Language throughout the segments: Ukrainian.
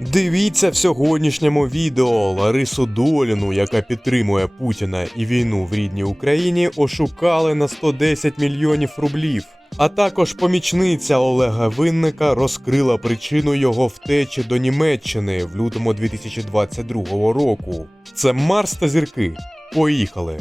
Дивіться в сьогоднішньому відео Ларису Доліну, яка підтримує Путіна і війну в рідній Україні, ошукали на 110 мільйонів рублів. А також помічниця Олега Винника розкрила причину його втечі до Німеччини в лютому 2022 року. Це Марс та зірки. Поїхали!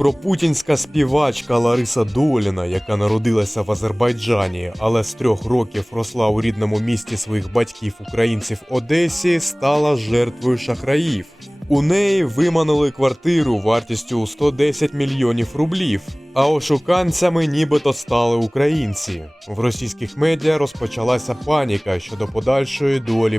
Пропутінська співачка Лариса Доліна, яка народилася в Азербайджані, але з трьох років росла у рідному місті своїх батьків українців Одесі, стала жертвою шахраїв. У неї виманили квартиру вартістю у 110 мільйонів рублів. А ошуканцями нібито стали українці. В російських медіа розпочалася паніка щодо подальшої долі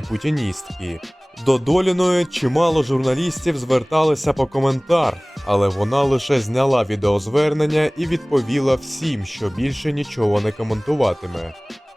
путіністки. До Доліної чимало журналістів зверталися по коментар, але вона лише зняла відеозвернення і відповіла всім, що більше нічого не коментуватиме.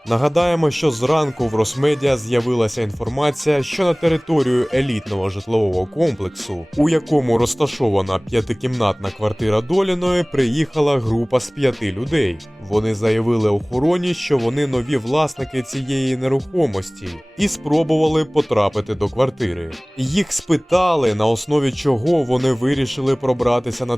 Нагадаємо, що зранку в Росмедіа з'явилася інформація, що на територію елітного житлового комплексу, у якому розташована п'ятикімнатна квартира Доліної, приїхала група з п'яти людей. Вони заявили охороні, що вони нові власники цієї нерухомості, і спробували потрапити до квартири. Їх спитали, на основі чого вони вирішили пробратися на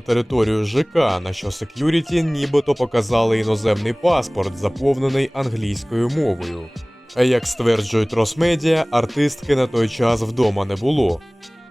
територію ЖК, на що сек'юріті нібито показали іноземний паспорт, заповнений англійською мовою. А як стверджують Росмедіа, артистки на той час вдома не було.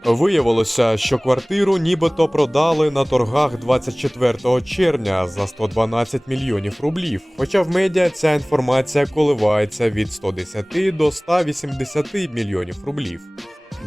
Виявилося, що квартиру нібито продали на торгах 24 червня за 112 мільйонів рублів. Хоча в медіа ця інформація коливається від 110 до 180 мільйонів рублів.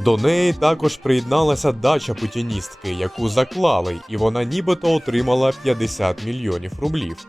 До неї також приєдналася дача путіністки, яку заклали, і вона нібито отримала 50 мільйонів рублів.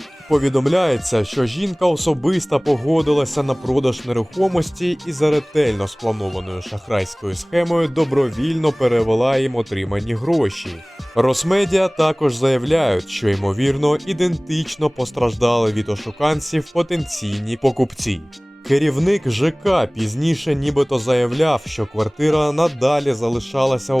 Повідомляється, що жінка особисто погодилася на продаж нерухомості і за ретельно спланованою шахрайською схемою добровільно перевела їм отримані гроші. Росмедіа також заявляють, що ймовірно ідентично постраждали від ошуканців потенційні покупці. Керівник ЖК пізніше нібито заявляв, що квартира надалі залишалася у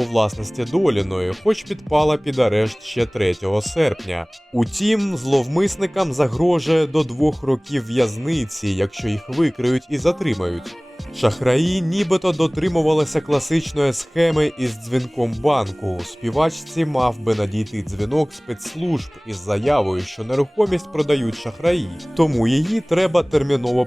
власності Доліної, хоч підпала під арешт ще 3 серпня. Утім, зловмисникам загрожує до двох років в'язниці, якщо їх викриють і затримають. Шахраї нібито дотримувалися класичної схеми із дзвінком банку. Співачці мав би надійти дзвінок спецслужб із заявою, що нерухомість продають шахраї, тому її треба терміново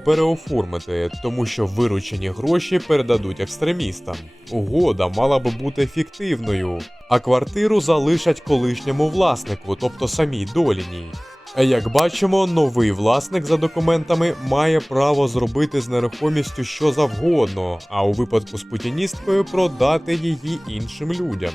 переоформити, тому що виручені гроші передадуть екстремістам. Угода мала би бути фіктивною, а квартиру залишать колишньому власнику, тобто самій доліній. Як бачимо, новий власник за документами має право зробити з нерухомістю що завгодно, а у випадку з путіністкою продати її іншим людям.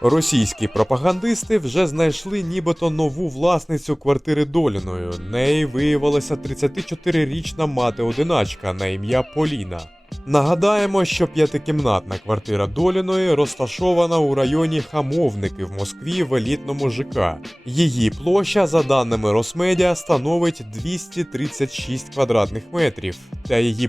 Російські пропагандисти вже знайшли нібито нову власницю квартири Доліною. Нею виявилася 34-річна мати-одиначка на ім'я Поліна. Нагадаємо, що п'ятикімнатна квартира Доліної розташована у районі Хамовники в Москві в елітному ЖК. Її площа, за даними Росмедіа, становить 236 квадратних метрів, та її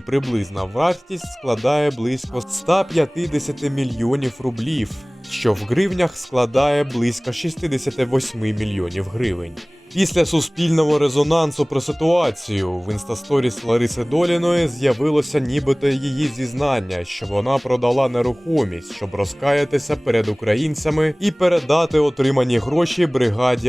приблизна вартість складає близько 150 мільйонів рублів, що в гривнях складає близько 68 мільйонів гривень. Після суспільного резонансу про ситуацію в інстасторіс Лариси Доліної з'явилося нібито її зізнання, що вона продала нерухомість, щоб розкаятися перед українцями і передати отримані гроші бригаді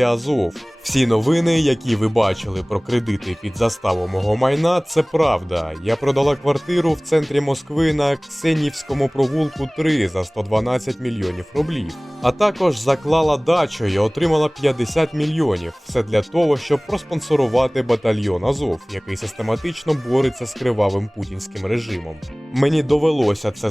Азов. Всі новини, які ви бачили про кредити під заставу мого майна, це правда. Я продала квартиру в центрі Москви на Ксенівському провулку 3 за 112 мільйонів рублів. А також заклала дачу і отримала 50 мільйонів. Все для того, щоб проспонсорувати батальйон Азов, який систематично бореться з кривавим путінським режимом. Мені довелося це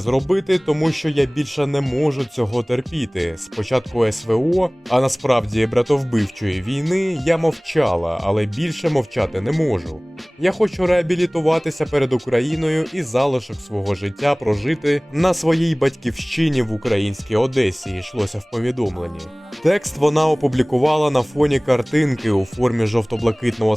зробити, тому що я більше не можу цього терпіти. Спочатку СВО, а насправді братовбивчої війни, я мовчала, але більше мовчати не можу. Я хочу реабілітуватися перед Україною і залишок свого життя прожити на своїй батьківщині в українській Одесі. Йшлося в повідомленні. Текст вона опублікувала на фоні картинки у формі жовто-блакитного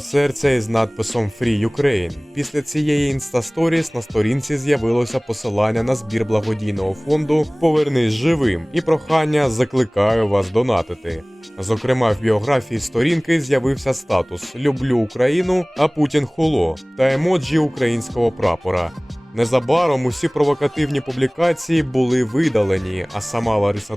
серця із надписом Free Ukraine. Після цієї інстасторіс на сторінці з'явилося посилання на збір благодійного фонду Повернись живим і прохання закликаю вас донатити. Зокрема, в біографії сторінки з'явився статус Люблю Україну, а Путін холо та емоджі українського прапора. Незабаром усі провокативні публікації були видалені, а сама Лариса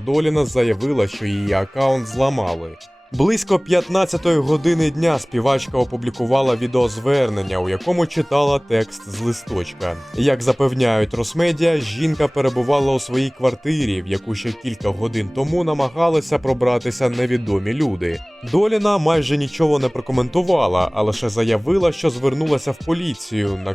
Доліна заявила, що її аккаунт зламали. Близько 15-ї години дня співачка опублікувала відеозвернення, у якому читала текст з листочка. Як запевняють Росмедіа, жінка перебувала у своїй квартирі, в яку ще кілька годин тому намагалися пробратися невідомі люди. Доліна майже нічого не прокоментувала, а лише заявила, що звернулася в поліцію. На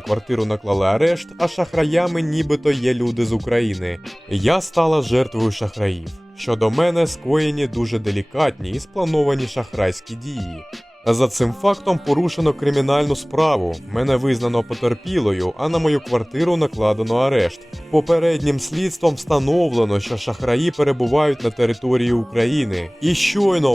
квартиру наклали арешт, а шахраями нібито є люди з України. Я стала жертвою шахраїв. Щодо мене скоєні дуже делікатні і сплановані шахрайські дії. За цим фактом порушено кримінальну справу. Мене визнано потерпілою, а на мою квартиру накладено арешт. Попереднім слідством встановлено, що шахраї перебувають на території України. І щойно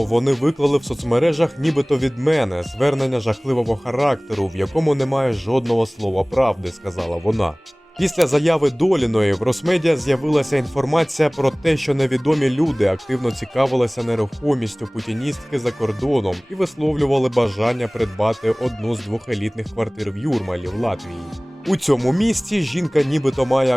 вони виклали в соцмережах, нібито від мене, звернення жахливого характеру, в якому немає жодного слова правди, сказала вона. Після заяви Доліної в Росмедіа з'явилася інформація про те, що невідомі люди активно цікавилися нерухомістю путіністки за кордоном і висловлювали бажання придбати одну з двох елітних квартир в Юрмалі в Латвії. У цьому місті жінка нібито має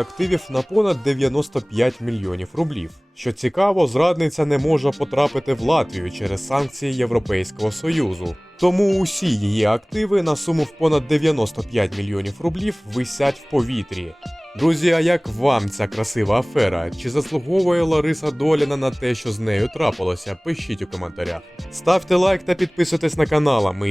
активів на понад 95 мільйонів рублів. Що цікаво, зрадниця не може потрапити в Латвію через санкції Європейського Союзу. Тому усі її активи на суму в понад 95 мільйонів рублів висять в повітрі. Друзі, а як вам ця красива афера? Чи заслуговує Лариса Доліна на те, що з нею трапилося? Пишіть у коментарях. Ставте лайк та підписуйтесь на канал, а ми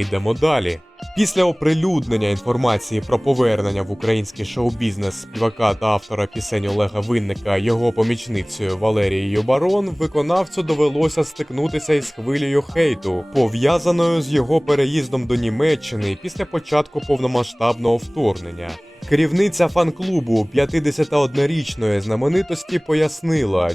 йдемо далі. Після оприлюднення інформації про повернення в український шоу-бізнес співака та автора пісень Олега Винника його помічницею Валерією Барон, виконавцю довелося стикнутися із хвилею хейту, пов'язаною з його переїздом до Німеччини після початку повномасштабного вторгнення. Керівниця фан-клубу 51-річної знаменитості пояснила,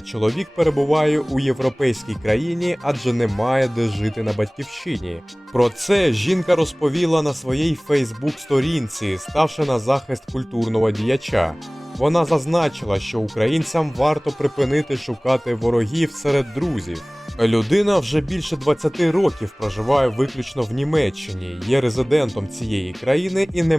чоловік перебуває у європейській країні, адже не має де жити на батьківщині. Про це жінка розповіла на своїй Фейсбук-сторінці, ставши на захист культурного діяча. Вона зазначила, що українцям варто припинити шукати ворогів серед друзів. Людина вже більше 20 років проживає виключно в Німеччині, є резидентом цієї країни і не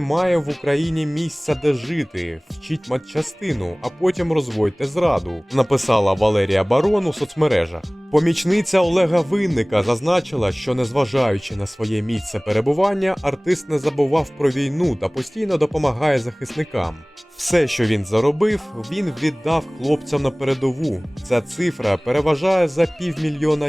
має в Україні місця, де жити. Вчіть матчастину, а потім розводьте зраду, написала Валерія Барон у соцмережах. Помічниця Олега Винника зазначила, що незважаючи на своє місце перебування, артист не забував про війну та постійно допомагає захисникам. Все, що він заробив, він віддав хлопцям на передову. Ця цифра переважає за півмільйона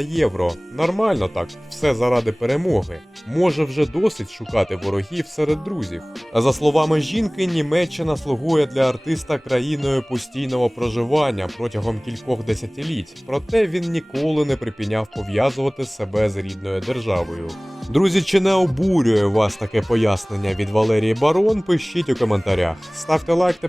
євро. Нормально так, все заради перемоги. Може вже досить шукати ворогів серед друзів. А за словами жінки, Німеччина слугує для артиста країною постійного проживання протягом кількох десятиліть, проте він ніколи не припиняв пов'язувати себе з рідною державою. Друзі, чи не обурює вас таке пояснення від Валерії Барон? Пишіть у коментарях. Ставте лайк та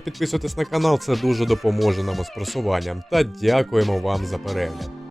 підписуйтесь на канал, це дуже допоможе нам із просуванням. Та дякуємо вам за перегляд.